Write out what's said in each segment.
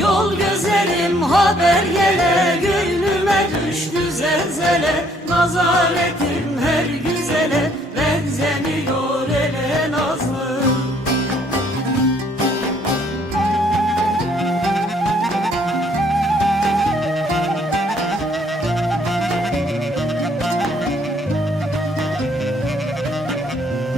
Yol gözelim haber gele Gönlüme düştü zelzele. Nazar ettim her güzele Benzemiyor.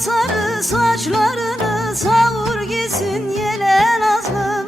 sarı saçlarını savur gitsin yele nazlım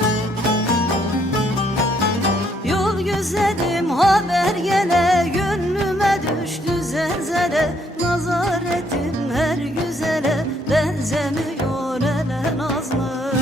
Yol gözledim haber gele gönlüme düştü zelzele Nazar ettim her güzele benzemiyor ele nazlı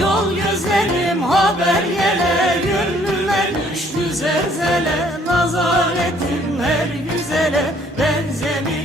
Yol gözlerim haber gele gönlüme düştü zelzele Nazar ettim her güzele benzemiyor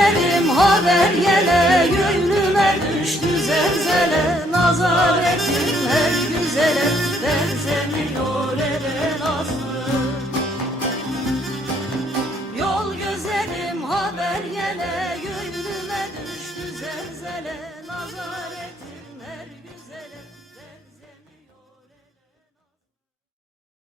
Gönderim haber gele Gönlüme düştü zelzele Nazar ettin her güzele benzer